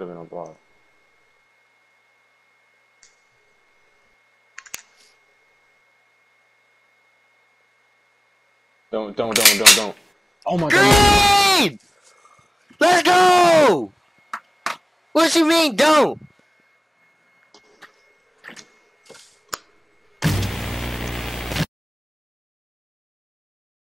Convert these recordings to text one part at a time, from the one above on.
even a block. Don't, don't, don't, don't, don't. Oh my god. Green! Let's go! What you mean, don't?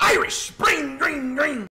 Irish Spring Green Green.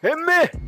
Hit me!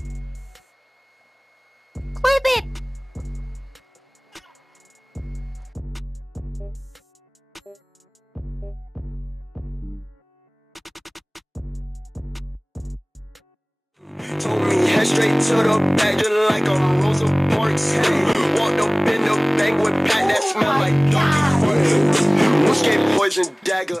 Told straight to the back just like a Rosa Parks. Hey, walked up in the bank with Pat that smell like doggy. Whiskey poison dagger.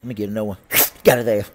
Let me get another one. Got it there.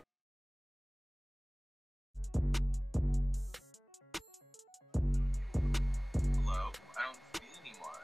Hello? I don't see anyone.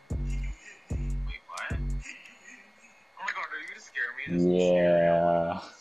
Wait, what? Oh my god, are you gonna scare me? This is Yeah.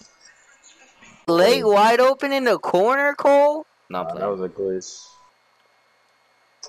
Leg wide open in the corner, Cole? Not Uh, that was a glitch.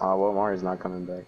Ah, well, Mario's not coming back.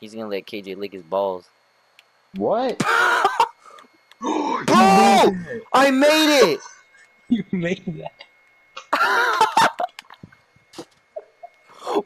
He's gonna let KJ lick his balls. What? Bro! I made it! you made that.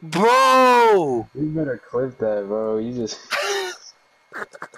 Bro! You better clip that, bro. You just.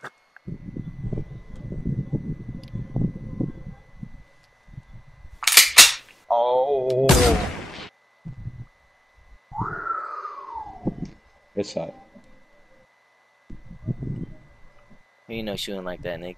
Good shot. You know shooting like that, nigga.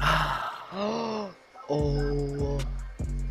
oh,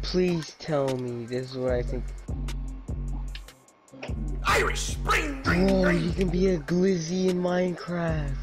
please tell me this is what I think. Irish Spring Green Bro, you can be a glizzy in Minecraft.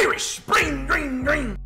Irish Spring Green Green.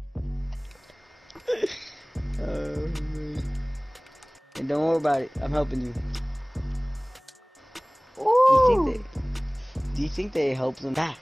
Um, and don't worry about it. I'm helping you. Do you think they? Do you think they help them back?